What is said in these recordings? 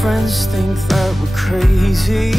friends think that we're crazy.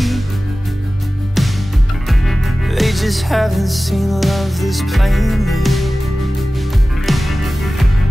They just haven't seen love this plainly.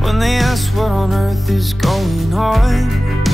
When they ask what on earth is going on,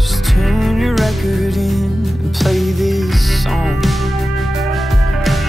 just tune your record in and play this song.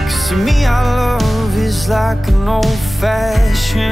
Cause to me, our love is like an old fashioned